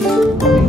So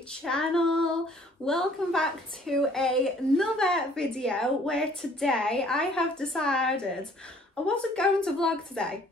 channel. Welcome back to another video where today I have decided I wasn't going to vlog today,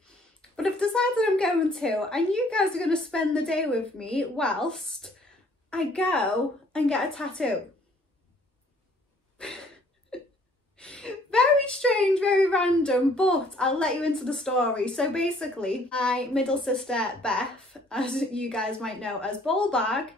but I've decided I'm going to, and you guys are going to spend the day with me whilst I go and get a tattoo. very strange, very random, but I'll let you into the story. So basically, my middle sister Beth, as you guys might know as Ballbag,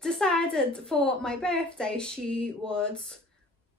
decided for my birthday she would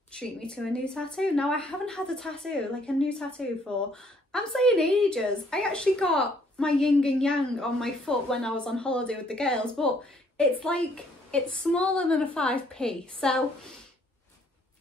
treat me to a new tattoo. Now I haven't had a tattoo, like a new tattoo for, I'm saying ages. I actually got my yin and yang on my foot when I was on holiday with the girls, but it's like, it's smaller than a 5p. So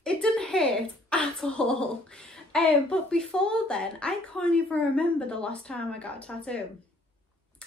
it didn't hurt at all. Um, but before then, I can't even remember the last time I got a tattoo.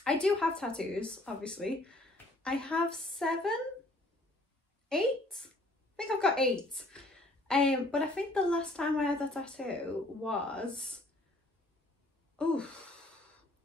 I do have tattoos, obviously. I have seven, eight. I think I've got eight. Um, but I think the last time I had a tattoo was, oh,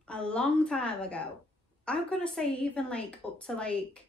a long time ago. I'm gonna say even like up to like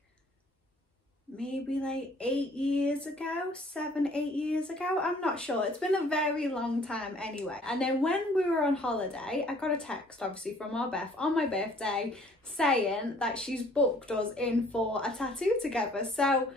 maybe like eight years ago, seven, eight years ago. I'm not sure. It's been a very long time anyway. And then when we were on holiday, I got a text obviously from our Beth on my birthday saying that she's booked us in for a tattoo together. So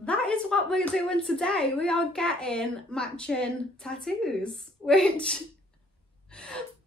that is what we're doing today. We are getting matching tattoos, which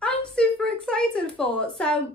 I'm super excited for. So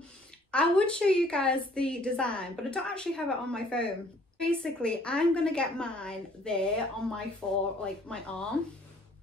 I would show you guys the design, but I don't actually have it on my phone basically I'm gonna get mine there on my fore like my arm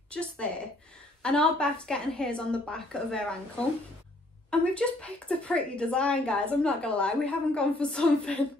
just there. And our Beth's getting his on the back of her ankle. And we've just picked a pretty design guys I'm not gonna lie. We haven't gone for something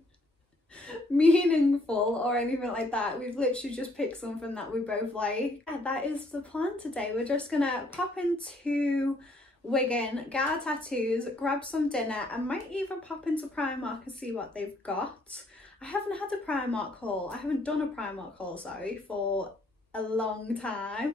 meaningful or anything like that. We've literally just picked something that we both like. And that is the plan today. We're just gonna pop into Wigan, get our tattoos, grab some dinner and might even pop into Primark and see what they've got. I haven't had a Primark haul, I haven't done a Primark haul, sorry, for a long time.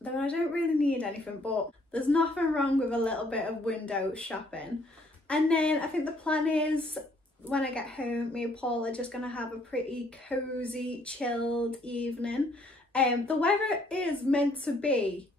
Though I don't really need anything, but there's nothing wrong with a little bit of window shopping. And then I think the plan is when I get home, me and Paul are just going to have a pretty cosy, chilled evening. Um, the weather is meant to be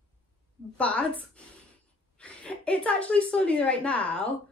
bad. It's actually sunny right now.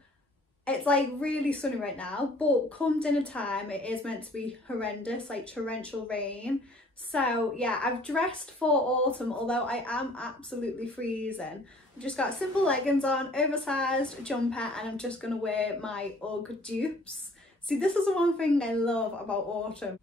It's like really sunny right now, but come dinner time, it is meant to be horrendous, like torrential rain. So yeah, I've dressed for autumn, although I am absolutely freezing. I've just got simple leggings on, oversized jumper, and I'm just gonna wear my UGG dupes. See, this is the one thing I love about autumn.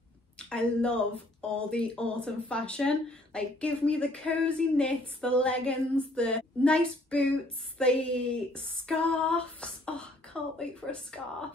I love all the autumn fashion. Like give me the cozy knits, the leggings, the nice boots, the scarves. Oh, can't wait for a scarf.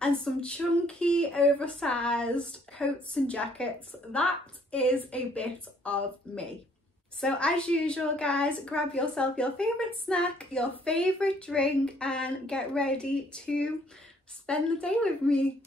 And some chunky oversized coats and jackets. That is a bit of me. So as usual guys, grab yourself your favourite snack, your favourite drink and get ready to spend the day with me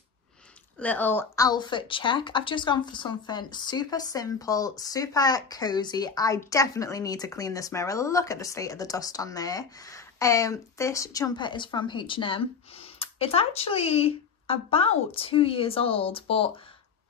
little outfit check. I've just gone for something super simple, super cozy. I definitely need to clean this mirror. Look at the state of the dust on there. Um, this jumper is from H&M. It's actually about two years old, but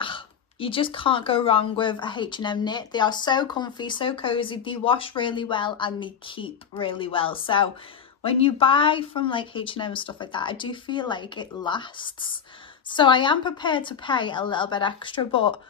uh, you just can't go wrong with a H&M knit. They are so comfy, so cozy. They wash really well and they keep really well. So when you buy from like H&M and stuff like that, I do feel like it lasts. So I am prepared to pay a little bit extra, but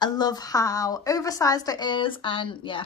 I love how oversized it is. And yeah,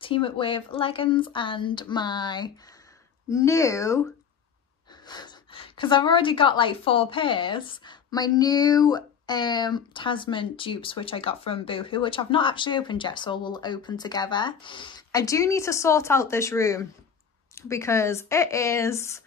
team it with leggings and my new, because I've already got like four pairs, my new um, Tasman dupes which I got from Boohoo, which I've not actually opened yet, so we'll open together. I do need to sort out this room because it is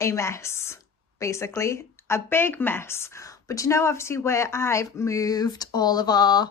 a mess, basically. A big mess. But you know, obviously where I've moved all of our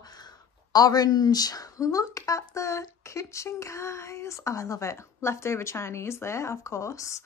orange, look at the kitchen, guys. Oh, I love it. Leftover Chinese there, of course.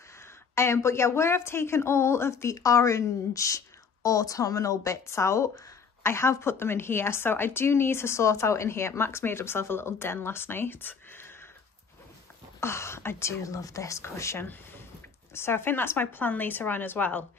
Um, but yeah, where I've taken all of the orange autumnal bits out, I have put them in here. So I do need to sort out in here. Max made himself a little den last night. Oh, I do love this cushion. So I think that's my plan later on as well,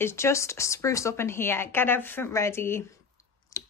is just spruce up in here, get everything ready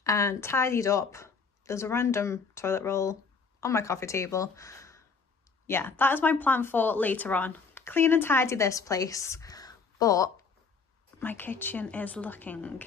and tidied up. There's a random toilet roll on my coffee table. Yeah, that is my plan for later on. Clean and tidy this place, but my kitchen is looking...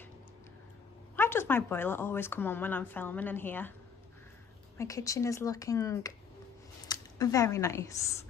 Why does my boiler always come on when I'm filming in here? My kitchen is looking very nice.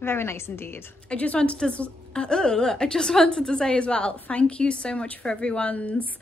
Very nice indeed. I just wanted to uh, I just wanted to say as well, thank you so much for everyone's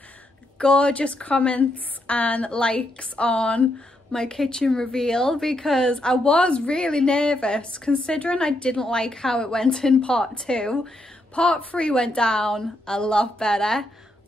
gorgeous comments and likes on my kitchen reveal because I was really nervous considering I didn't like how it went in part two. Part three went down a lot better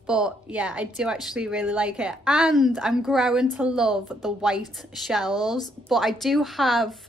but yeah I do actually really like it and I'm growing to love the white shells but I do have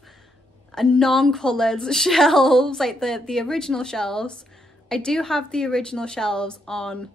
a non-coloured shelves like the the original shelves I do have the original shelves on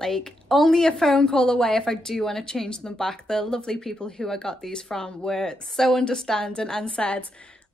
like only a phone call away if I do want to change them back the lovely people who I got these from were so understanding and said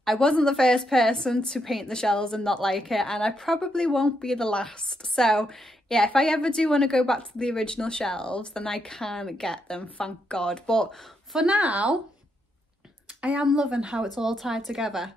I wasn't the first person to paint the shells and not like it and I probably won't be the last so yeah, if I ever do want to go back to the original shelves, then I can get them, thank God. But for now, I am loving how it's all tied together.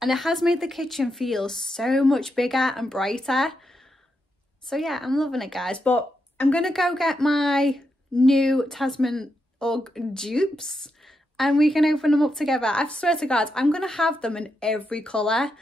And it has made the kitchen feel so much bigger and brighter. So yeah, I'm loving it, guys. But I'm going to go get my new Tasman Ugg dupes and we can open them up together. I swear to God, I'm going to have them in every colour.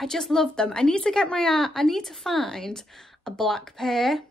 I just love them. I need to get my, uh, I need to find a black pair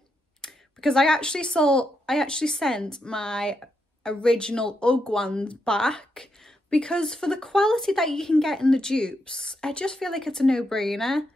because I actually saw, I actually sent my original Ugg ones back because for the quality that you can get in the dupes, I just feel like it's a no-brainer.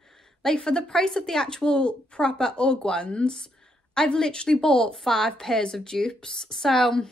Like for the price of the actual proper Ugg ones, I've literally bought five pairs of dupes. So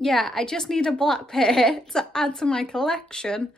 yeah, I just need a black pair to add to my collection.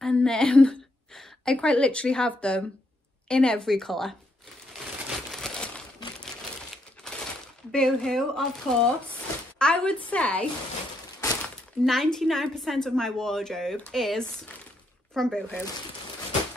And then I quite literally have them in every colour. Boohoo, of course. I would say 99% of my wardrobe is from Boohoo.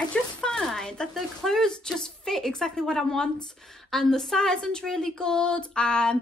I just find that the clothes just fit exactly what I want and the sizing's really good and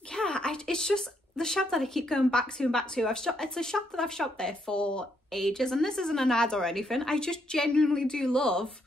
yeah, I, it's just the shop that I keep going back to and back to. I've shop, it's a shop that I've shopped there for ages and this isn't an ad or anything. I just genuinely do love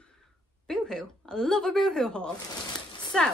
Boohoo. I love a Boohoo haul. So,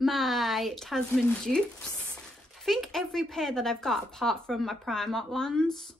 my Tasman dupes. I think every pair that I've got apart from my Primark ones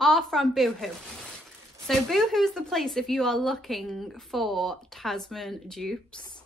are from Boohoo. So Boohoo's the place if you are looking for Tasman dupes.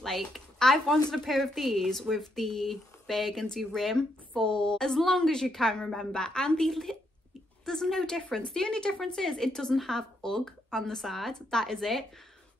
Like I've wanted a pair of these with the burgundy rim for as long as you can remember and the there's no difference. The only difference is it doesn't have UGG on the side. That is it.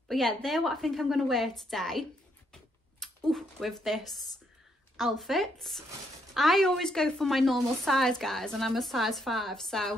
But yeah, they're what I think I'm going to wear today ooh, with this outfit. I always go for my normal size, guys, and I'm a size 5, so...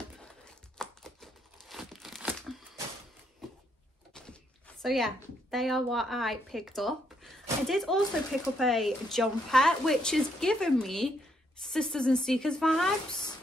So yeah, they are what I picked up. I did also pick up a jumper, which is giving me Sisters and Seekers vibes.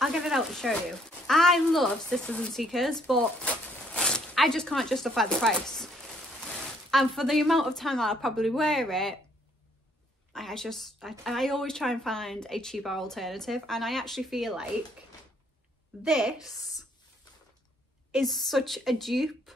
I'll get it out to show you. I love Sisters and Seekers, but I just can't justify the price and for the amount of time that I'll probably wear it I just I, I always try and find a cheaper alternative and I actually feel like this is such a dupe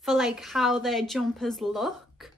for like how their jumpers look.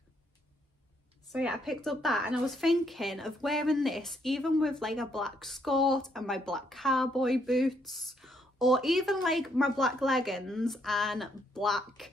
So yeah, I picked up that and I was thinking of wearing this even with like a black skirt and my black cowboy boots or even like my black leggings and black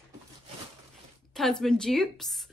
Tasman dupes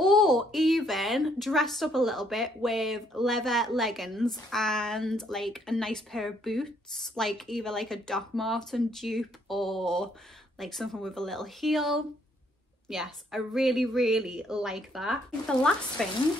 or even dressed up a little bit with leather leggings and like a nice pair of boots like either like a Doc Marten dupe or like something with a little heel. Yes I really really like that. The last thing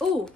oh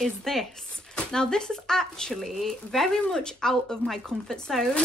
is this. Now this is actually very much out of my comfort zone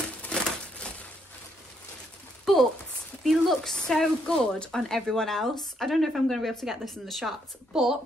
they look so good on everyone else. I don't know if I'm going to be able to get this in the shot, but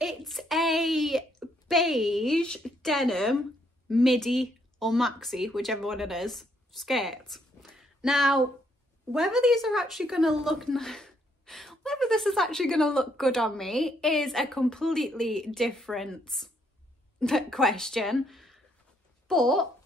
it's a beige denim midi or maxi, whichever one it is, skirt. Now, whether these are actually going to look whether this is actually going to look good on me is a completely different question. But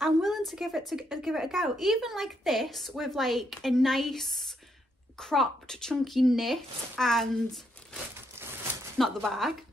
I'm willing to give it to give it a go. Even like this with like a nice cropped chunky knit and not the bag.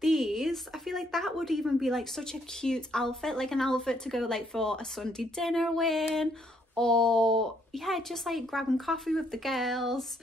These, I feel like that would even be like such a cute outfit, like an outfit to go like for a Sunday dinner win or yeah, just like grabbing coffee with the girls.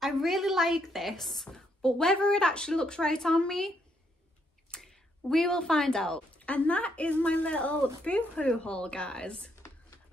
I really like this, but whether it actually looks right on me, we will find out. And that is my little boohoo haul, guys.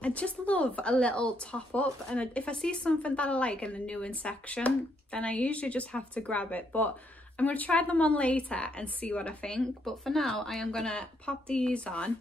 I just love a little top up and if I see something that I like in the new in section, then I usually just have to grab it. But I'm going to try them on later and see what I think. But for now, I am going to pop these on,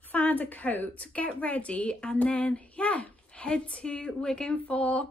find a coat, get ready, and then, yeah, head to Wigan for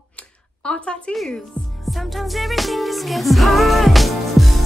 our tattoos. Sometimes everything just gets hard.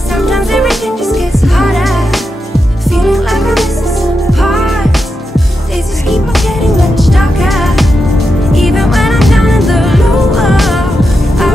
Sometimes everything just gets harder. Feeling like I'm missing some parts. Days just keep on getting much darker. Even when I'm down in the lower, I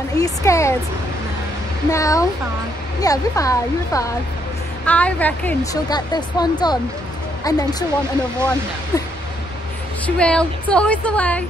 So are you scared? No. Fine. Yeah, we're fine, You're fine. I reckon she'll get this one done and then she'll want another one. she will. It's always the way.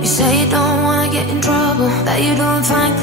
You say you don't wanna get in trouble, that you're doing fine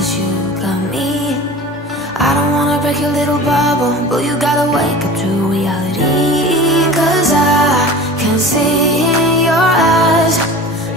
I don't wanna break your little bubble, but you gotta wake up to reality. Cause I can see in your eyes,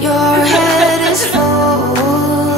your head is full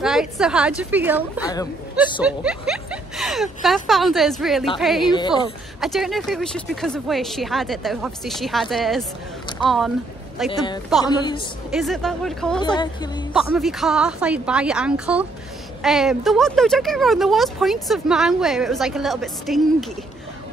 Right, so how'd you feel? I am sore. Beth found hers really That painful. I don't know if it was just because of where she had it though. Obviously she had hers on like Yeah, the bottom Achilles. of is it that what it called? Yeah, like Achilles. bottom of your calf, like by your ankle. Um there was no don't get me wrong, there was points of mine where it was like a little bit stingy.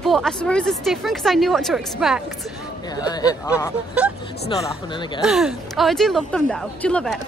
But I suppose it's different because I knew what to expect. Yeah, it, uh, it's not happening again. Oh, I do love them though. Do you love it?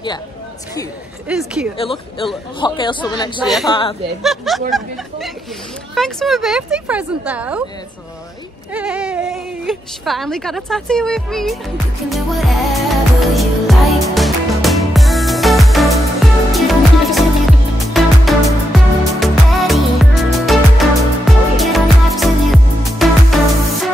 Yeah, It's cute. It is cute. It'll look, it'll look hot girl summer next year. Fab. Thanks for my birthday present though. Yeah, it's alright. Hey, she finally got a tattoo with me.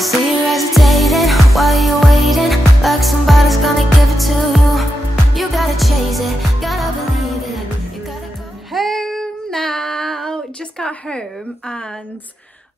See you hesitating while you're waiting, like somebody's gonna give it to you. You gotta chase it, gotta believe it. You gotta go. Home now. Just got home and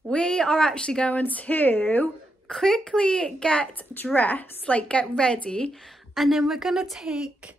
we are actually going to quickly get dressed, like get ready, and then we're gonna take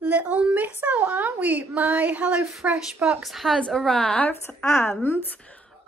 little miss out, aren't we? My Hello Fresh box has arrived and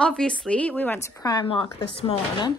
obviously we went to Primark this morning.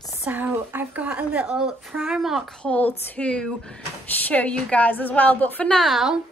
So I've got a little Primark haul to show you guys as well. But for now,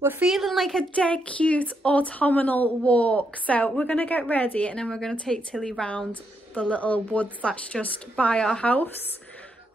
we're feeling like a dead cute autumnal walk. So we're going to get ready and then we're going to take Tillie round the little woods that's just by our house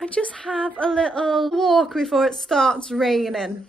and just have a little walk before it starts raining.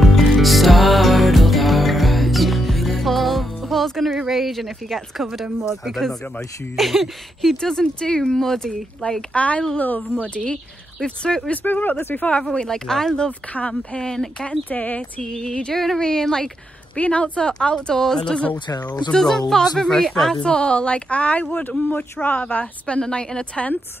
Covered in mud I better not because get my shoes he doesn't do muddy. Like I love muddy. We've so, we've spoken about this before, haven't we? Like Yeah. I love camping, getting dirty. Do you know what I mean? Like being outdoor outdoors I doesn't doesn't bother me fresh at all. Like I would much rather spend a night in a tent,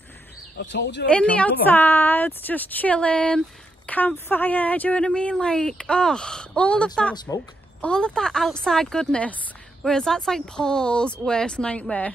I've told you. in the outside, just chilling, campfire. Do you know what I mean? Like oh, all of that smoke. all of that outside goodness whereas that's like paul's worst nightmare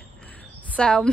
so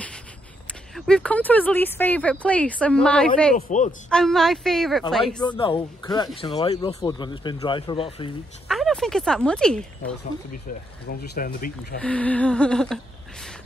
we've come to his least favorite place and No, my like fa- rough woods. and my like place ro- no correction. I like rough wood when it's been dry for about three weeks. i don't think it's that muddy No, it's not to be fair. As long as you stay on the beaten track.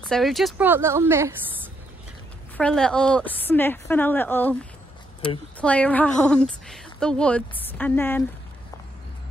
so we've just brought little miss for a little sniff and a little play around the woods and then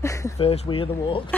First we of the walk.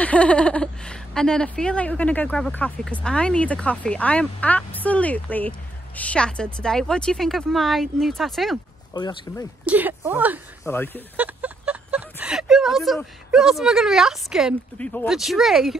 and then i feel like we're gonna go grab a coffee because i need a coffee i am absolutely shattered today what do you think of my new tattoo Oh, you asking me? yeah oh. I like it. Who else, know- who else am I going to be asking? The people The tree.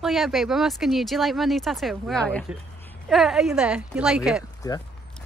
well, yeah, babe, I'm asking you. Do you like my new tattoo? Where Yeah, are I like you? it. Uh, are you there? You like it? Yeah.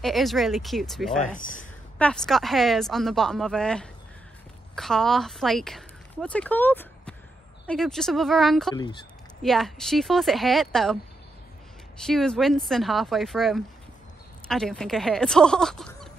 It is really cute, to be fair. Beth's got hairs on the bottom of her calf, like, what's it called? Like just above her ankle. Achilles. Yeah, she thought it hurt though. She was wincing halfway through. I don't think it hurt at all.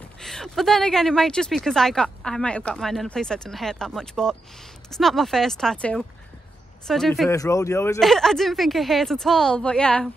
but then again, it might just be because I got, I might have got mine in a place that didn't hurt that much. But it's not my first tattoo, so I don't think first rodeo, is it? I didn't think it hurt at all. But yeah,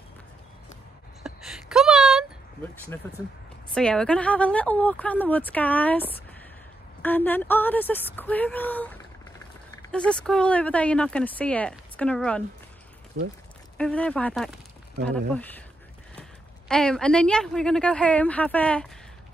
come on. Rick Snifferton. So yeah, we're gonna have a little walk around the woods, guys. And then, oh, there's a squirrel. There's a squirrel over there. You're not gonna see it. It's gonna run. Where? Over there by that, by Oh, that yeah. bush. Um, and then yeah, we're gonna go home, have a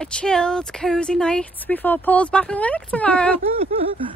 a chilled, cozy night before Paul's back on work tomorrow.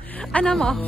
and I'm off.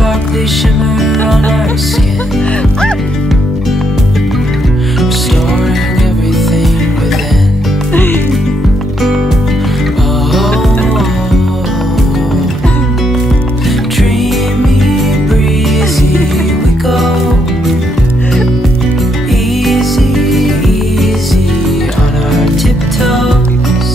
Sparkly shimmer on our skin.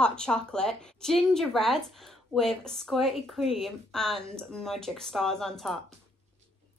hot chocolate gingerbread with squirty cream and magic stars on top.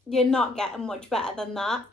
You're not getting much better than that.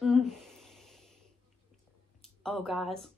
Mm. Oh guys.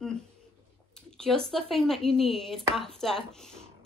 Mm. Just the thing that you need after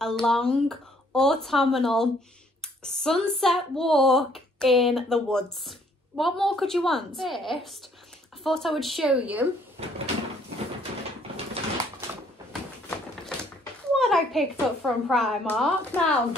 a long autumnal sunset walk in the woods. What more could you want? First, thought I would show you what I picked up from Primark. Now,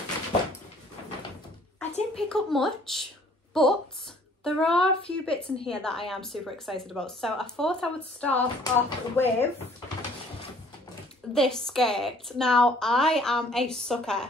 I didn't pick up much, but there are a few bits in here that I am super excited about. So I thought I would start off with this skirt. Now, I am a sucker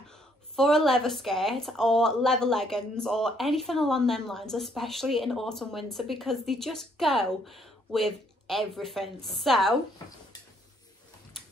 for a leather skirt or leather leggings or anything along them lines, especially in autumn winter, because they just go with everything. So,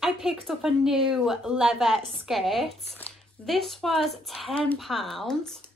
I picked up a new leather skirt. This was £10.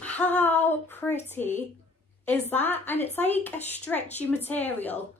How pretty is that? And it's like a stretchy material.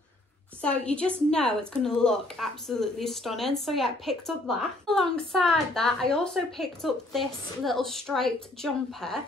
So you just know it's going to look absolutely stunning. So yeah, I picked up that. Alongside that, I also picked up this little striped jumper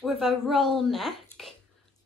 with a roll neck.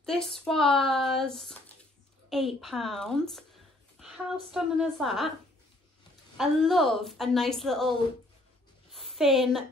This was £8. How stunning is that? I love a nice little thin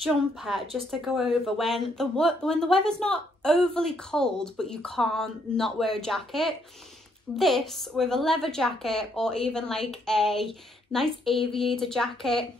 jumper just to go over when the when the weather's not overly cold but you can't not wear a jacket. This with a leather jacket or even like a nice aviator jacket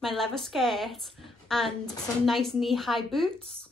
my leather skirt and some nice knee-high boots.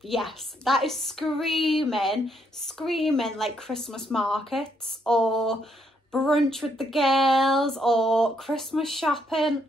Yes that is screaming screaming like christmas markets or brunch with the girls or christmas shopping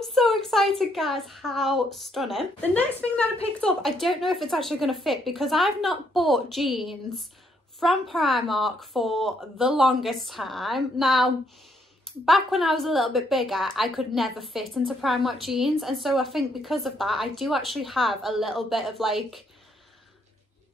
I'm so excited, guys. How stunning. The next thing that I picked up, I don't know if it's actually going to fit because I've not bought jeans from Primark for the longest time. Now, back when I was a little bit bigger, I could never fit into Primark jeans. And so I think because of that, I do actually have a little bit of like,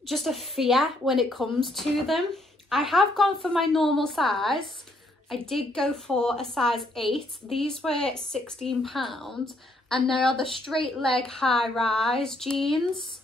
just a fear when it comes to them. I have gone for my normal size I did go for a size 8. These were £16 and they are the straight leg high rise jeans.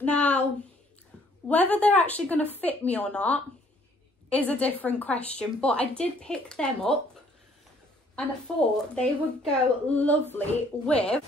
Now, whether they're actually going to fit me or not is a different question, but I did pick them up and I thought they would go lovely with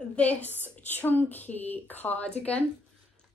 this chunky cardigan.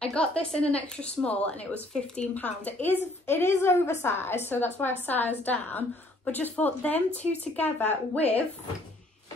I got this in an extra small and it was £15. It is, it is oversized, so that's why I sized down. But just thought them two together with,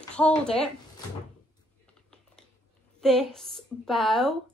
hold it, this bow.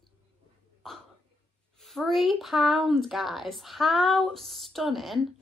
Three pounds, guys. How stunning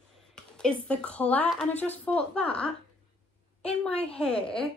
is the colour? And I just thought that in my hair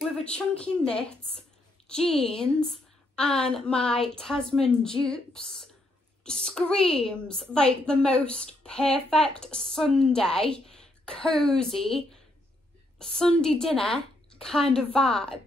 with a chunky knit, jeans, and my Tasman dupes screams like the most perfect Sunday, cozy, Sunday dinner kind of vibe.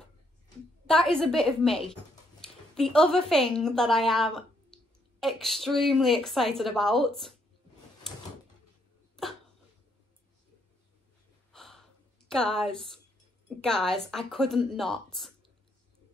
That is a bit of me. The other thing that I am extremely excited about guys, guys, I couldn't not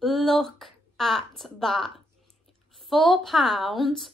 look at that. Four pounds.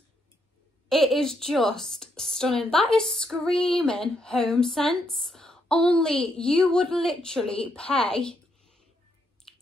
It is just stunning. That is screaming HomeSense. Only you would literally pay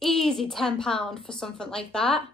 easy £10 for something like that.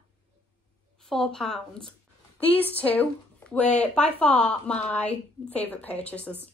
£4. These two were by far my favourite purchases.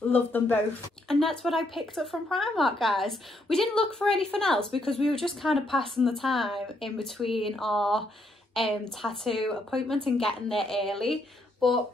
Love them both. And that's what I picked up from Primark, guys. We didn't look for anything else because we were just kind of passing the time in between our um, tattoo appointment and getting there early. But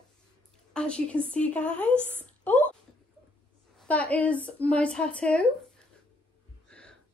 as you can see, guys, oh, that is my tattoo.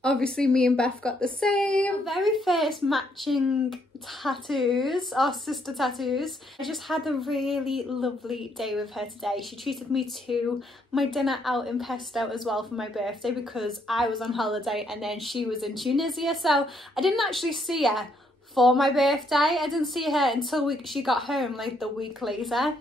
Obviously, me and Beth got the same. Our very first matching tattoos, our sister tattoos. I just had a really lovely day with her today. She treated me to my dinner out in Pesto as well for my birthday because I was on holiday and then she was in Tunisia. So I didn't actually see her for my birthday. I didn't see her until we, she got home like the week later.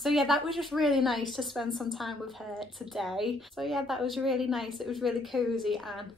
So yeah, that was just really nice to spend some time with her today. So yeah, that was really nice. It was really cozy and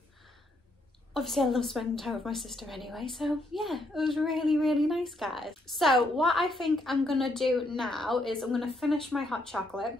obviously I love spending time with my sister anyway. So yeah, it was really, really nice, guys. So what I think I'm gonna do now is I'm gonna finish my hot chocolate.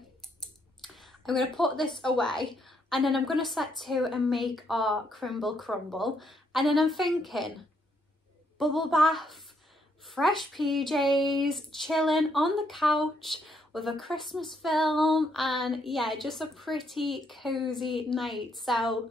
I'm gonna put this away and then I'm gonna set to and make our crumble crumble. And then I'm thinking, bubble bath, fresh PJs, chilling on the couch, with a Christmas film and yeah, just a pretty cozy night. So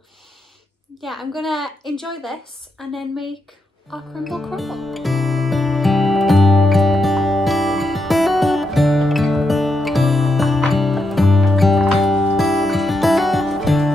yeah, I'm gonna enjoy this and then make our crumble crumble.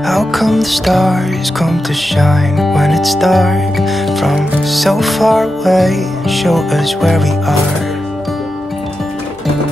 How come the stars come to shine when it's dark from so far away? Show us where we are.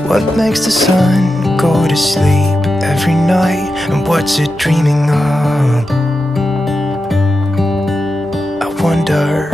What makes the sun go to sleep every night? And what's it dreaming of? I wonder.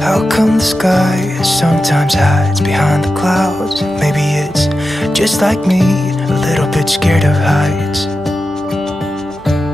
How come the sky sometimes hides behind the clouds? Maybe it's just like me, a little bit scared of heights.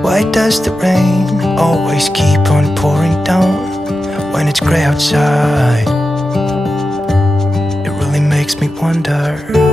Why does the rain always keep on pouring down when it's grey outside? It really makes me wonder.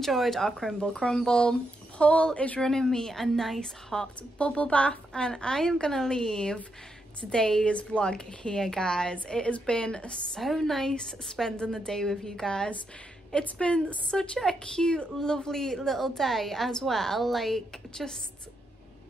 Enjoyed our crumble crumble. Paul is running me a nice hot bubble bath and I am gonna leave today's vlog here guys. It has been so nice spending the day with you guys. It's been such a cute lovely little day as well like just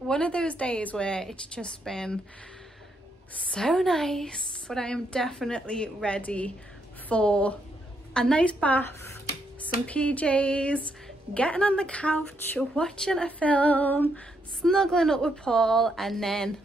one of those days where it's just been so nice but I am definitely ready for a nice bath some PJs getting on the couch watching a film snuggling up with Paul and then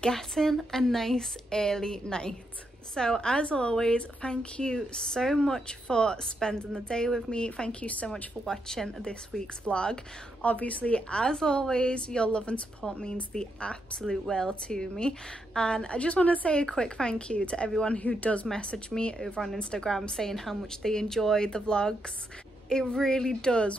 getting a nice early night so as always thank you so much for spending the day with me. Thank you so much for watching this week's vlog. Obviously as always your love and support means the absolute world to me. And i just want to say a quick thank you to everyone who does message me over on instagram saying how much they enjoy the vlogs. It really does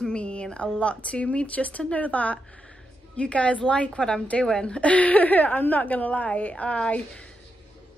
mean a lot to me just to know that you guys like what i'm doing. I'm not gonna lie i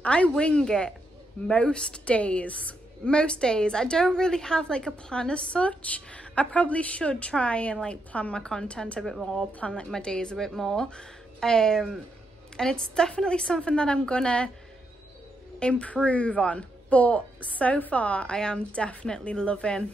I wing it most days. most days. I don't really have like a plan as such. I probably should try and like plan my content a bit more, plan like my days a bit more. Um, and it's definitely something that I'm gonna improve on. But so far, I am definitely loving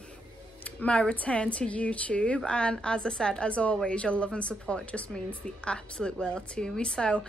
my return to YouTube. And as I said, as always, your love and support just means the absolute world to me. So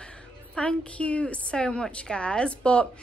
thank you so much, guys. But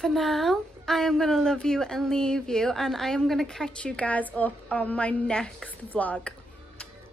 for now. I am going to love you and leave you and I am going to catch you guys up on my next vlog.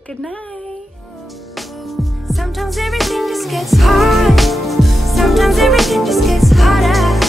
Good night. Sometimes everything just gets hard. Sometimes everything just gets harder.